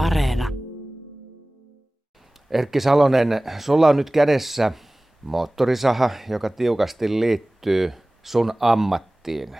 Areena. Erkki Salonen, sulla on nyt kädessä moottorisaha, joka tiukasti liittyy sun ammattiin.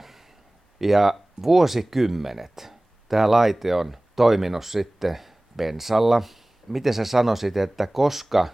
Ja vuosikymmenet tämä laite on toiminut sitten bensalla. Miten sä sanoisit, että koska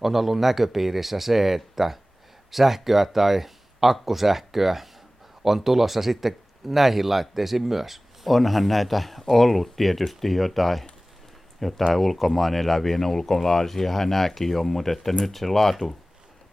on ollut näköpiirissä se, että sähköä tai akkusähköä on tulossa sitten näihin laitteisiin myös? Onhan näitä ollut tietysti jotain, jotain ulkomaan elävien ulkolaisia, nämäkin on, mutta että nyt se laatu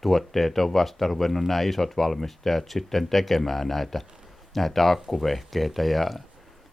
tuotteet on vasta ruvennut nämä isot valmistajat sitten tekemään näitä, näitä akkuvehkeitä ja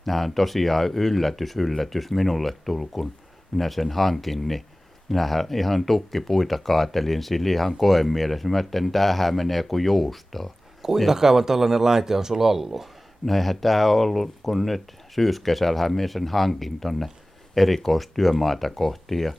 nämä on tosiaan yllätys, yllätys minulle tullut, kun minä sen hankin, niin minähän ihan tukkipuita kaatelin sillä ihan koemielessä. Mä ajattelin, että tämähän menee kuin juustoa. Kuinka kauan tällainen laite on sulla ollut? No eihän tämä ollut, kun nyt syyskesällähän minä sen hankin tuonne erikoistyömaata kohti ja,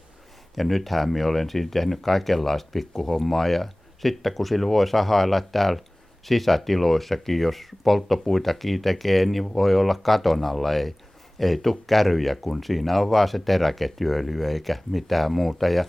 ja nythän minä olen siinä tehnyt kaikenlaista pikkuhommaa ja sitten kun sillä voi sahailla täällä sisätiloissakin, jos polttopuitakin tekee, niin voi olla katon alla, ei, ei tule käryjä, kun siinä on vaan se teräketyöly eikä mitään muuta. Ja,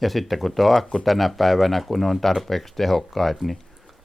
ja sitten kun tuo akku tänä päivänä, kun on tarpeeksi tehokkaat, niin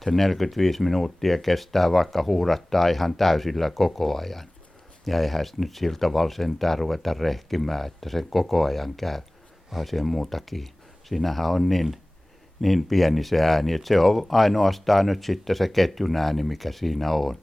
se 45 minuuttia kestää vaikka huudattaa ihan täysillä koko ajan. Ja eihän nyt sillä tavalla sentään ruveta rehkimään, että se koko ajan käy, siihen muutakin. Siinähän on niin, niin pieni se ääni, että se on ainoastaan nyt sitten se ketjun ääni, mikä siinä on.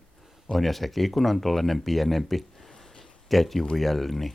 on ja sekin, kun on tuollainen pienempi ketju vielä, niin,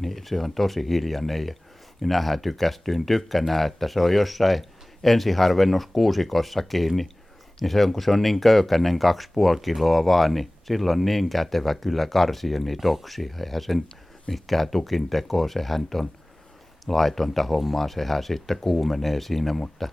niin se on tosi hiljainen. Ja minähän tykästyin tykkänä, että se on jossain ensiharvennus kuusikossakin, niin, niin se on, kun se on niin köykäinen kaksi puoli kiloa vaan, niin silloin niin kätevä kyllä karsia niitä oksia. Eihän sen mikään tukin teko, sehän on laitonta hommaa, sehän sitten kuumenee siinä, mutta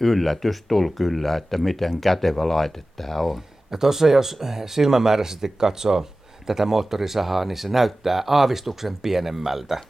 yllätys tuli kyllä, että miten kätevä laite tämä on. Ja tuossa jos silmämääräisesti katsoo tätä moottorisahaa, niin se näyttää aavistuksen pienemmältä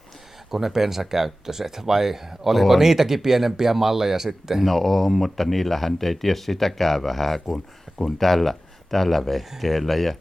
kuin ne pensakäyttöiset, vai oliko on. niitäkin pienempiä malleja sitten? No on, mutta niillähän ei tiedä sitäkään vähän kuin, kuin tällä, tällä vehkeellä. Ja,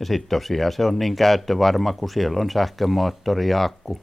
ja sitten tosiaan se on niin käyttövarma, kun siellä on sähkömoottori ja akku.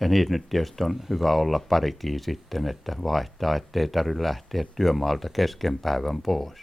Ja niitä nyt tietysti on hyvä olla parikin sitten, että vaihtaa, ettei tarvitse lähteä työmaalta kesken päivän pois.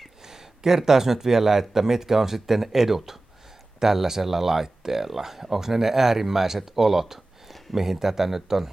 Kertaas nyt vielä, että mitkä on sitten edut tällaisella laitteella? Onko ne ne äärimmäiset olot, mihin tätä nyt on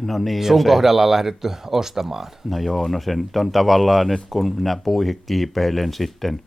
no niin, sun se, kohdalla lähdetty ostamaan? No joo, no sen on tavallaan nyt kun minä puihin kiipeilen sitten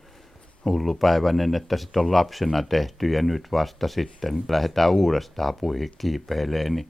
hullupäiväinen, että sitten on lapsena tehty ja nyt vasta sitten lähdetään uudestaan puihin kiipeileen, niin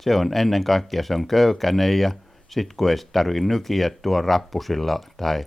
se on ennen kaikkea se on köykäinen ja sitten kun ei tarvitse nykiä tuo rappusilla tai,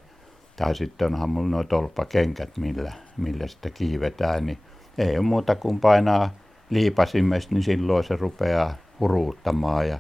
tai sitten onhan mulla nuo tolppakengät, millä, millä sitä kiivetään, niin ei ole muuta kuin painaa liipasimesta, niin silloin se rupeaa huruuttamaan ja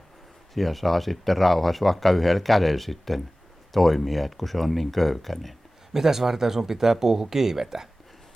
siellä saa sitten rauhassa vaikka yhdellä kädellä sitten toimia, että kun se on niin köykäinen. Mitäs varten sun pitää puuhu kiivetä?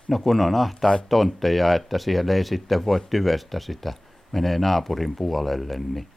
No kun on ahtaat tontteja, että siellä ei sitten voi tyvestä sitä, menee naapurin puolelle, niin,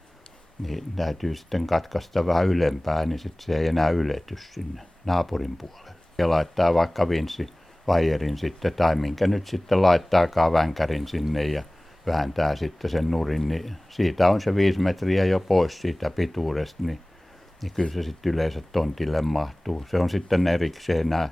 niin täytyy sitten katkaista vähän ylempää, niin sitten se ei enää ylety sinne naapurin puolelle. Ja laittaa vaikka vinssi vaijerin sitten, tai minkä nyt sitten laittaakaan vänkärin sinne ja vääntää sitten sen nurin, niin siitä on se viisi metriä jo pois siitä pituudesta, niin, niin kyllä se sitten yleensä tontille mahtuu. Se on sitten erikseen nämä,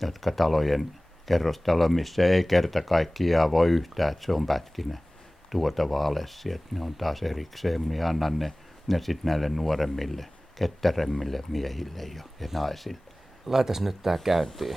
jotka talojen kerrostalo, missä ei kerta kaikkiaan voi yhtään, että se on pätkinen tuotava alessi, että ne on taas erikseen, niin annan ne, ne sitten näille nuoremmille, ketteremmille miehille jo ja naisille. Laitas nyt tämä käyntiin.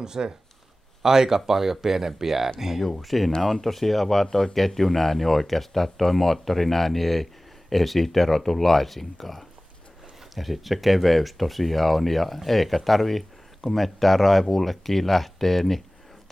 On se aika paljon pienempi ääni. No juu, siinä on tosiaan vaan tuo ketjun ääni oikeastaan, tuo moottorin ääni ei, ei siitä erotu laisinkaan. Ja sitten se keveys tosiaan on, ja eikä tarvi, kun mettää raivuullekin lähtee, niin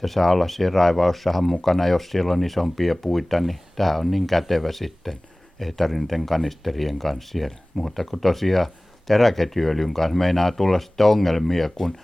se saa olla siinä raivaussahan mukana, jos siellä on isompia puita, niin tämä on niin kätevä sitten. Ei tarvitse kanisterien kanssa siellä. Mutta kun tosiaan teräketyöljyn kanssa meinaa tulla sitten ongelmia, kun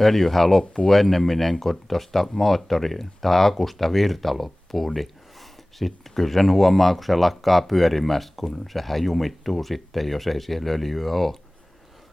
öljyhän loppuu ennemmin kuin tuosta moottori- tai akusta virta loppuu, niin sitten kyllä sen huomaa, kun se lakkaa pyörimästä, kun sehän jumittuu sitten, jos ei siellä öljyä ole.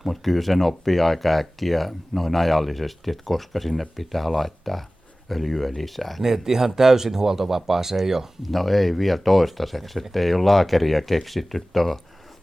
Mutta kyllä sen oppii aika äkkiä noin ajallisesti, että koska sinne pitää laittaa öljyä lisää. Niin, että ihan täysin huoltovapaa se ei ole. No ei vielä toistaiseksi, että ei ole laakeria keksitty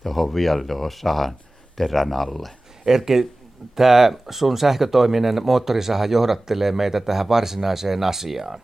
tuohon vielä tuohon sahan terän alle. Erkki, tämä sun sähkötoiminen moottorisaha johdattelee meitä tähän varsinaiseen asiaan.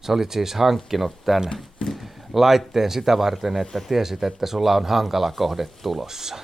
Sä olit siis hankkinut tämän laitteen sitä varten, että tiesit, että sulla on hankala kohde tulossa.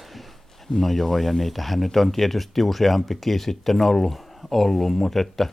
No joo, ja niitähän nyt on tietysti useampikin sitten ollut, ollut mutta että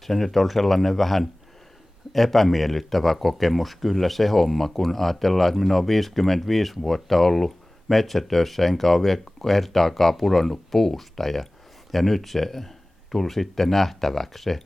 se nyt on sellainen vähän epämiellyttävä kokemus kyllä se homma, kun ajatellaan, että minä olen 55 vuotta ollut metsätöissä, enkä ole vielä kertaakaan pudonnut puusta, ja, ja nyt se tuli sitten nähtäväksi se,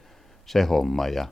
se homma, ja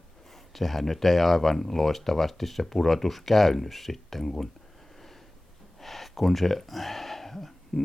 sehän nyt ei aivan loistavasti se pudotus käynyt sitten, kun, kun se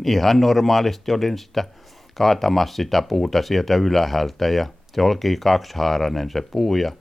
ihan normaalisti olin sitä kaatamassa sitä puuta sieltä ylhäältä ja se olikin kaksihaarainen se puu ja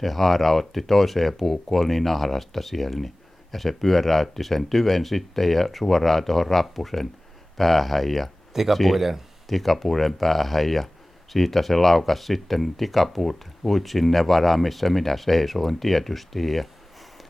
se haara otti toiseen puuhun, kun oli niin ahdasta siellä, niin, ja se pyöräytti sen tyven sitten ja suoraan tuohon rappusen päähän ja tikapuiden. Si- tikapuiden päähän ja siitä se laukas sitten tikapuut uit sinne varaan, missä minä seisoin tietysti ja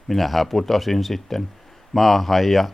minähän putosin sitten maahan ja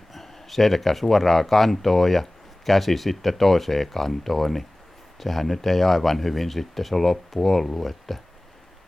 selkä suoraan kantoon ja käsi sitten toiseen kantoon, niin sehän nyt ei aivan hyvin sitten se loppu ollut, että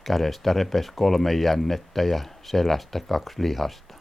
kädestä repes kolme jännettä ja selästä kaksi lihasta.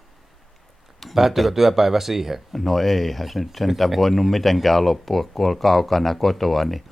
Päättyykö työpäivä siihen? No eihän se nyt sentään voinut mitenkään loppua, kun oli kaukana kotoa, niin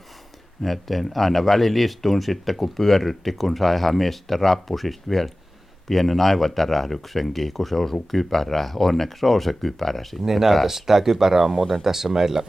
että aina välillä istuin sitten, kun pyörrytti, kun saihan miestä rappusista vielä pienen aivotärähdyksenkin, kun se osui kypärää. Onneksi on se kypärä sitten Niin näytäisi. Tämä kypärä on muuten tässä meillä,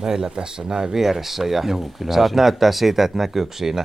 meillä tässä näin vieressä. Ja Joo, saat se... näyttää siitä, että näkyykö siinä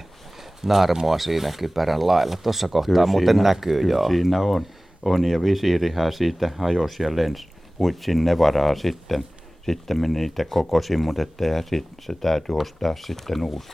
naarmua siinä kypärän lailla. Tuossa kohtaa kyllä muuten siinä, näkyy kyllä joo. siinä on. On ja visiirihän siitä hajosi ja lensi huitsin nevaraa sitten. Sitten meni niitä kokosin, mutta että ja sit, se täytyy ostaa sitten uusi,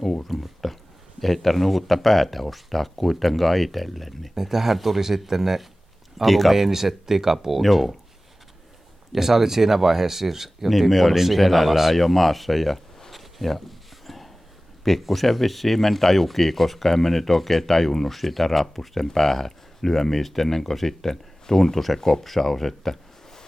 uusi mutta ei tarvinnut uutta päätä ostaa kuitenkaan itselle. Niin. niin tähän tuli sitten ne alumiiniset tikapuut. Joo. Ja sä olit siinä vaiheessa siis jo Niin, me olin selällään alas. jo maassa ja, ja pikkusen vissiin men tajukin, koska emme nyt oikein tajunnut sitä rappusten päähän lyömistä ennen kuin sitten tuntui se kopsaus, että,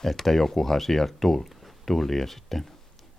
että jokuhan sieltä tuli, tuli ja sitten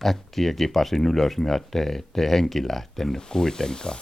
äkkiä kipasin ylös, että ei, ei henki lähtenyt kuitenkaan.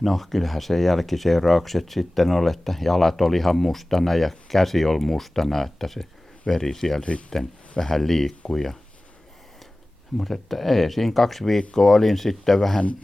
No kyllähän se jälkiseuraukset sitten oli, että jalat oli ihan mustana ja käsi oli mustana, että se veri siellä sitten vähän liikkui. Ja... Mutta että ei, siinä kaksi viikkoa olin sitten vähän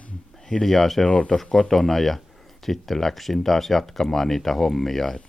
hiljaa tuossa kotona ja sitten läksin taas jatkamaan niitä hommia. Et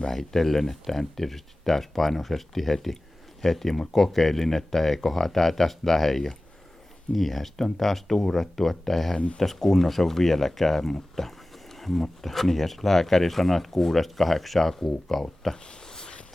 vähitellen, että en tietysti täyspainoisesti heti, heti mutta kokeilin, että eiköhän tämä tästä lähde. Ja niinhän sitten on taas tuurattu, että eihän nyt tässä kunnossa ole vieläkään, mutta, mutta niinhän lääkäri sanoi, että kuudesta kahdeksaa kuukautta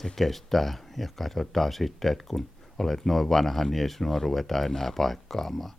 se kestää. Ja katsotaan sitten, että kun olet noin vanha, niin ei sinua ruveta enää paikkaamaan.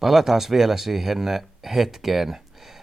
Palataan vielä siihen hetkeen.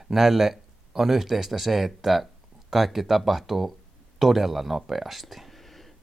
Näille on yhteistä se, että kaikki tapahtuu todella nopeasti.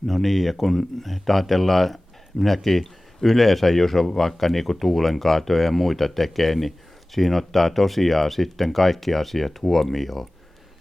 No niin, ja kun ajatellaan, minäkin yleensä, jos on vaikka niin kuin tuulenkaatoja ja muita tekee, niin siinä ottaa tosiaan sitten kaikki asiat huomioon.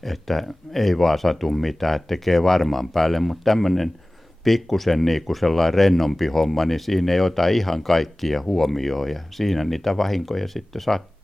Että ei vaan satu mitään, että tekee varmaan päälle, mutta tämmöinen pikkusen niin kuin sellainen rennompi homma, niin siinä ei ota ihan kaikkia huomioon ja siinä niitä vahinkoja sitten sattuu.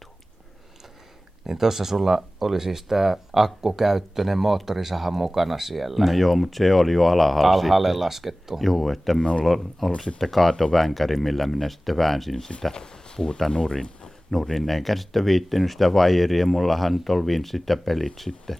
Niin tuossa sulla oli siis tämä akkukäyttöinen moottorisaha mukana siellä. No joo, mutta se oli jo alhaalla. Alhaalle sitten. laskettu. Joo, että me ollaan ollut sitten kaatovänkäri, millä minä sitten väänsin sitä puuta nurin. nurin. Enkä sitten viittinyt sitä vaijeria, mullahan nyt oli sitä pelit sitten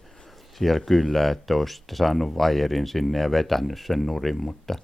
siellä kyllä, että olisi sitten saanut vaijerin sinne ja vetänyt sen nurin, mutta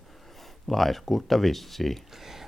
laiskuutta vissiin.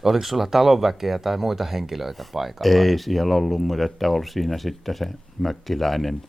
Oliko sulla talonväkeä tai muita henkilöitä paikalla? Ei siellä ollut, mutta että oli siinä sitten se mökkiläinen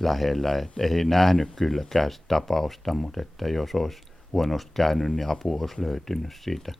lähellä. Et ei nähnyt kylläkään sitä tapausta, mutta että jos olisi huonosti käynyt, niin apu olisi löytynyt siitä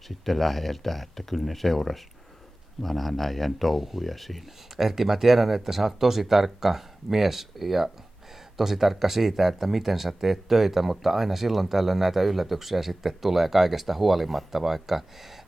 sitten läheltä, että kyllä ne seurasi vanhan äijän touhuja siinä. Erkki, mä tiedän, että sä oot tosi tarkka mies ja tosi tarkka siitä, että miten sä teet töitä, mutta aina silloin tällöin näitä yllätyksiä sitten tulee kaikesta huolimatta, vaikka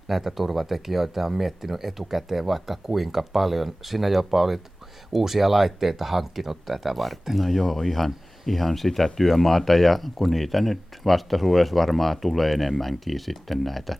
näitä turvatekijöitä on miettinyt etukäteen vaikka kuinka paljon. Sinä jopa olit uusia laitteita hankkinut tätä varten. No joo, ihan, ihan sitä työmaata ja kun niitä nyt vastaisuudessa varmaan tulee enemmänkin sitten näitä,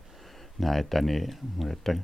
näitä niin, että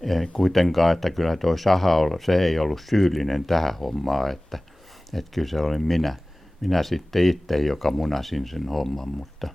ei kuitenkaan, että kyllä tuo saha ollut, se ei ollut syyllinen tähän hommaan, että, että kyllä se oli minä, minä sitten itse, joka munasin sen homman, mutta,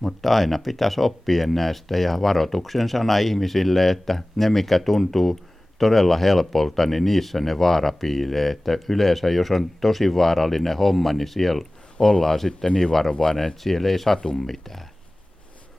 mutta aina pitäisi oppia näistä ja varoituksen sana ihmisille, että ne mikä tuntuu todella helpolta, niin niissä ne vaara piilee. Että yleensä jos on tosi vaarallinen homma, niin siellä ollaan sitten niin varovainen, että siellä ei satu mitään.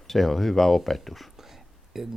Se on hyvä opetus.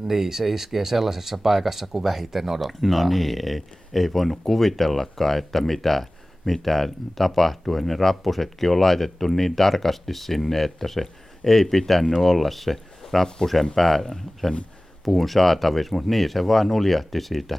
Niin, se iskee sellaisessa paikassa, kuin vähiten odottaa. No niin, ei, ei voinut kuvitellakaan, että mitä, mitä tapahtuu. Ne rappusetkin on laitettu niin tarkasti sinne, että se ei pitänyt olla se rappusen pää, sen puun saatavissa, mutta niin se vaan uljahti siitä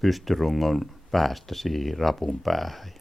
pystyrungon päästä siihen rapun päähän.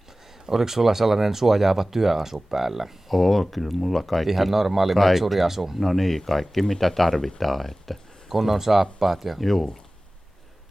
Oliko sulla sellainen suojaava työasu päällä? Oo, kyllä mulla kaikki. Ihan normaali kaikki, metsuriasu. No niin, kaikki mitä tarvitaan. Että, Kunnon saappaat. Ja... Joo,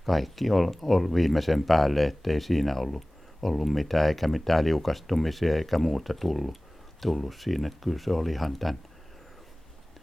kaikki on, on viimeisen päälle, ettei siinä ollut, ollut mitään, eikä mitään liukastumisia eikä muuta tullut, tullut siinä. Että kyllä se oli ihan tämän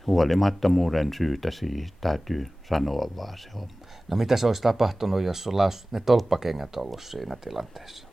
huolimattomuuden syytä siihen, täytyy sanoa vaan se homma. No mitä se olisi tapahtunut, jos sulla olisi ne tolppakengät ollut siinä tilanteessa?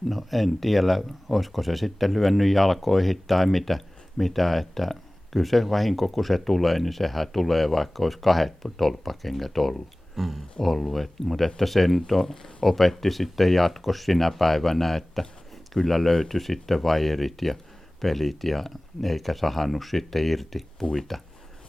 No en tiedä, olisiko se sitten lyönyt jalkoihin tai mitä, mitä että kyllä se vahinko, kun se tulee, niin sehän tulee, vaikka olisi kahdet tolppakengät ollut. Mm. ollut. Et, mutta että sen to, opetti sitten jatkos sinä päivänä, että kyllä löytyi sitten vajerit ja pelit ja eikä sahannut sitten irti puita,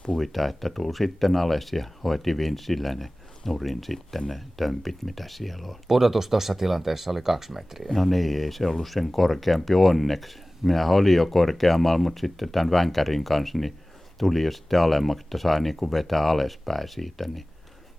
puita että tuli sitten alas ja hoiti vinsillä ne nurin sitten ne tömpit, mitä siellä on. Pudotus tuossa tilanteessa oli kaksi metriä. No niin, ei se ollut sen korkeampi onneksi. Minä olin jo korkeammalla, mutta sitten tämän vänkärin kanssa niin tuli jo sitten alemmaksi, että sai niin kuin vetää alaspäin siitä. Niin,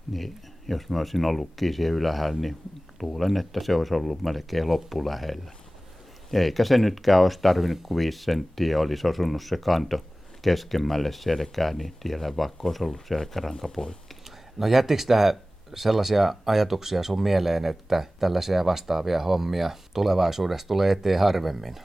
niin jos mä olisin ollutkin siellä ylhäällä, niin luulen, että se olisi ollut melkein loppulähellä. Eikä se nytkään olisi tarvinnut kuin viisi senttiä, olisi osunut se kanto keskemmälle selkään, niin tiellä vaikka olisi ollut selkäranka poikki. No jättikö tämä sellaisia ajatuksia sun mieleen, että tällaisia vastaavia hommia tulevaisuudessa tulee eteen harvemmin?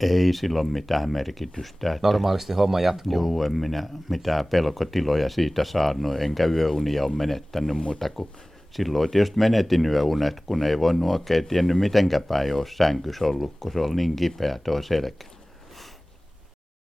Ei silloin mitään merkitystä. Että Normaalisti homma jatkuu? Joo, en minä mitään pelkotiloja siitä saanut, enkä yöunia ole menettänyt muuta kuin silloin tietysti menetin yöunet, kun ei voinut oikein tiennyt mitenkä päin olisi sänkys ollut, kun se oli niin kipeä tuo selkä.